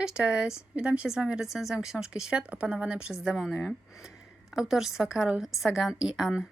Cześć, cześć! Witam się z Wami recenzją książki Świat opanowany przez demony autorstwa Carl Sagan i Anne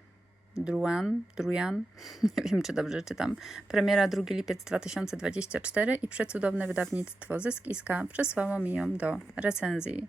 Druan, Druyan, nie wiem czy dobrze czytam. Premiera 2 lipiec 2024 i przecudowne wydawnictwo Zysk Iska przesłało mi ją do recenzji.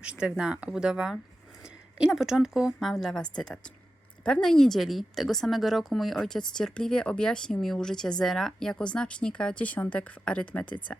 Sztywna obudowa. I na początku mam dla Was cytat. Pewnej niedzieli tego samego roku mój ojciec cierpliwie objaśnił mi użycie zera jako znacznika dziesiątek w arytmetyce.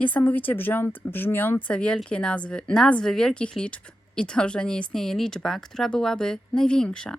Niesamowicie brzmią- brzmiące wielkie nazwy, nazwy wielkich liczb i to, że nie istnieje liczba, która byłaby największa.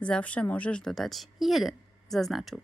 Zawsze możesz dodać jeden, zaznaczył.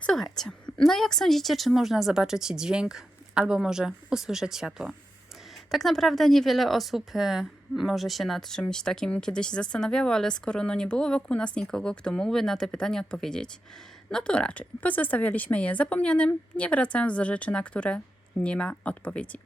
Słuchajcie, no jak sądzicie, czy można zobaczyć dźwięk albo może usłyszeć światło? Tak naprawdę niewiele osób e, może się nad czymś takim kiedyś zastanawiało, ale skoro no nie było wokół nas nikogo, kto mógłby na te pytania odpowiedzieć, no to raczej pozostawialiśmy je zapomnianym, nie wracając do rzeczy, na które nie ma odpowiedzi.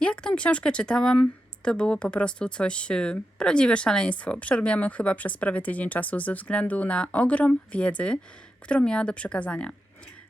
Jak tę książkę czytałam, to było po prostu coś, y, prawdziwe szaleństwo. Przerobiłam chyba przez prawie tydzień czasu ze względu na ogrom wiedzy, którą miała do przekazania.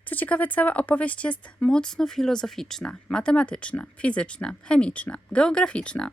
Co ciekawe, cała opowieść jest mocno filozoficzna, matematyczna, fizyczna, chemiczna, geograficzna,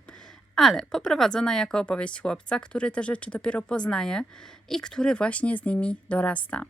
ale poprowadzona jako opowieść chłopca, który te rzeczy dopiero poznaje i który właśnie z nimi dorasta.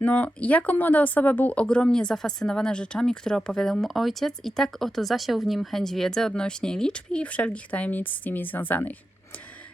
No, jako młoda osoba był ogromnie zafascynowany rzeczami, które opowiadał mu ojciec i tak oto zasiał w nim chęć wiedzy odnośnie liczb i wszelkich tajemnic z tymi związanych.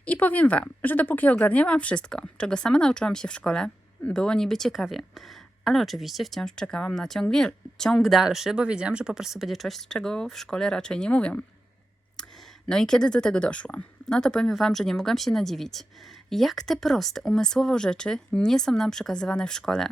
I powiem Wam, że dopóki ogarniałam wszystko, czego sama nauczyłam się w szkole, było niby ciekawie. Ale oczywiście wciąż czekałam na ciąg, ciąg dalszy, bo wiedziałam, że po prostu będzie coś, czego w szkole raczej nie mówią. No i kiedy do tego doszło? No to powiem Wam, że nie mogłam się nadziwić. Jak te proste, umysłowo rzeczy nie są nam przekazywane w szkole?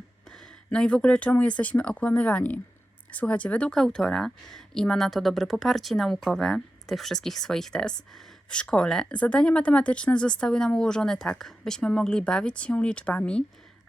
No i w ogóle czemu jesteśmy okłamywani? Słuchajcie, według autora, i ma na to dobre poparcie naukowe tych wszystkich swoich tez, w szkole zadania matematyczne zostały nam ułożone tak, byśmy mogli bawić się liczbami,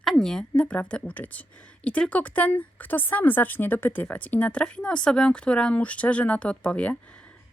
a nie naprawdę uczyć. I tylko ten, kto sam zacznie dopytywać i natrafi na osobę, która mu szczerze na to odpowie,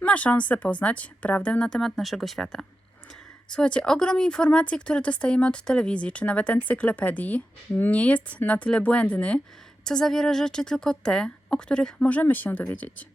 ma szansę poznać prawdę na temat naszego świata. Słuchajcie, ogrom informacji, które dostajemy od telewizji, czy nawet encyklopedii, nie jest na tyle błędny, co zawiera rzeczy tylko te, o których możemy się dowiedzieć.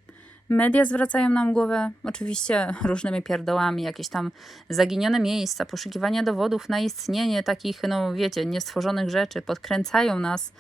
Media zwracają nam głowę oczywiście różnymi pierdołami, jakieś tam zaginione miejsca, poszukiwania dowodów na istnienie takich, no wiecie, niestworzonych rzeczy, podkręcają nas,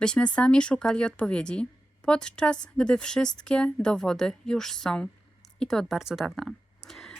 byśmy sami szukali odpowiedzi, podczas gdy wszystkie dowody już są i to od bardzo dawna.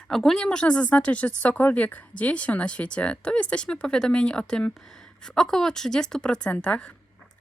Ogólnie można zaznaczyć, że cokolwiek dzieje się na świecie, to jesteśmy powiadomieni o tym w około 30%,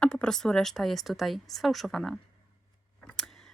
a po prostu reszta jest tutaj sfałszowana.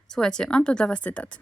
Słuchajcie, mam tu dla Was cytat.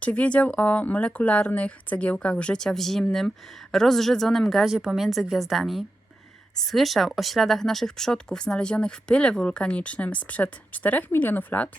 Czy wiedział o molekularnych cegiełkach życia w zimnym, rozrzedzonym gazie pomiędzy gwiazdami? Słyszał o śladach naszych przodków znalezionych w pyle wulkanicznym sprzed 4 milionów lat?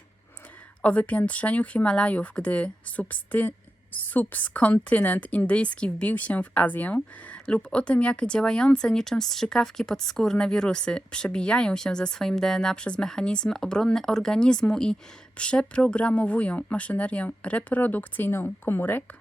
O wypiętrzeniu Himalajów, gdy substy- subkontynent indyjski wbił się w Azję, lub o tym, jak działające niczym strzykawki podskórne wirusy przebijają się ze swoim DNA przez mechanizmy obronne organizmu i przeprogramowują maszynerię reprodukcyjną komórek?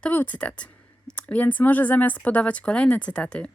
To był cytat. Więc może zamiast podawać kolejne cytaty,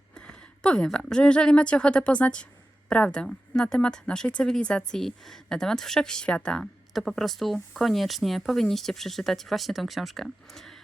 powiem Wam, że jeżeli macie ochotę poznać prawdę na temat naszej cywilizacji, na temat wszechświata, to po prostu koniecznie powinniście przeczytać właśnie tą książkę.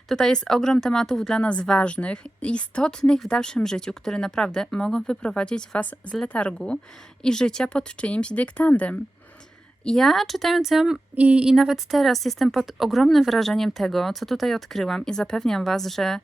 Tutaj jest ogrom tematów dla nas ważnych, istotnych w dalszym życiu, które naprawdę mogą wyprowadzić Was z letargu i życia pod czyimś dyktandem. Ja czytając ją i, i nawet teraz jestem pod ogromnym wrażeniem tego, co tutaj odkryłam i zapewniam Was, że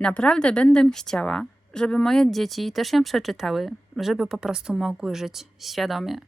naprawdę będę chciała, żeby moje dzieci też ją przeczytały, żeby po prostu mogły żyć świadomie.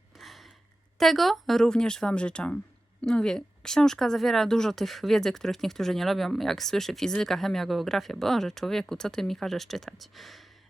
Tego również Wam życzę. Mówię, książka zawiera dużo tych wiedzy, których niektórzy nie lubią, jak słyszy fizyka, chemia, geografia. Boże, człowieku, co ty mi każesz czytać?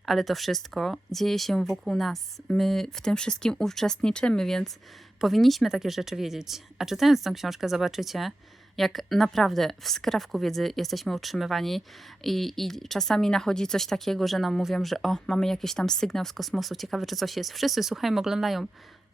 Ale to wszystko dzieje się wokół nas. My w tym wszystkim uczestniczymy, więc powinniśmy takie rzeczy wiedzieć. A czytając tę książkę, zobaczycie, jak naprawdę w skrawku wiedzy jesteśmy utrzymywani i, i czasami nachodzi coś takiego, że nam mówią, że o, mamy jakiś tam sygnał z kosmosu, ciekawe czy coś jest. Wszyscy słuchają, oglądają.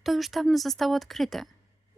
To już dawno zostało odkryte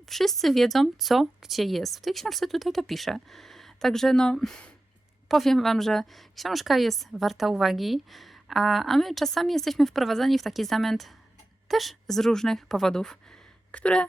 wszyscy wiedzą, co gdzie jest. W tej książce tutaj to piszę. Także no, powiem Wam, że książka jest warta uwagi, a, a my czasami jesteśmy wprowadzani w taki zamęt też z różnych powodów, które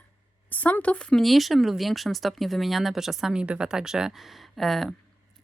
są tu w mniejszym lub większym stopniu wymieniane, bo czasami bywa tak, że e,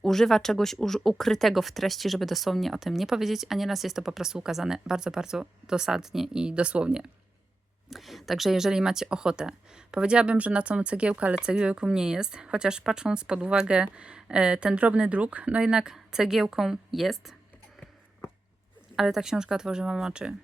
używa czegoś ukrytego w treści, żeby dosłownie o tym nie powiedzieć, a nieraz jest to po prostu ukazane bardzo, bardzo dosadnie i dosłownie. Także jeżeli macie ochotę, powiedziałabym, że na tą cegiełkę, ale cegiełką nie jest, chociaż patrząc pod uwagę e, ten drobny druk, no jednak cegiełką jest. Ale ta książka otworzy wam oczy.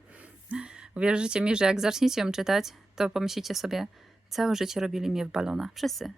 Uwierzycie mi, że jak zaczniecie ją czytać, to pomyślicie sobie, całe życie robili mnie w balona. Wszyscy.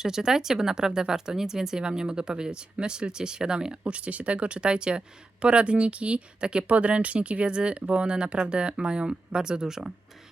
Przeczytajcie, bo naprawdę warto. Nic więcej wam nie mogę powiedzieć. Myślcie świadomie, uczcie się tego, czytajcie poradniki, takie podręczniki wiedzy, bo one naprawdę mają bardzo dużo.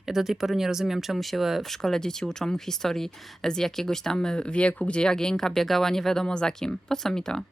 Ja do tej pory nie rozumiem, czemu się w szkole dzieci uczą historii z jakiegoś tam wieku, gdzie Jagienka biegała nie wiadomo za kim. Po co mi to?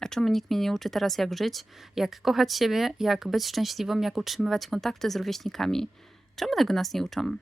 A czemu nikt mnie nie uczy teraz, jak żyć, jak kochać siebie, jak być szczęśliwą, jak utrzymywać kontakty z rówieśnikami? Czemu tego nas nie uczą?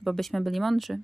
Bo byśmy byli mądrzy.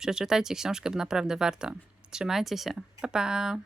Przeczytajcie książkę, bo naprawdę warto. Trzymajcie się. Pa, pa.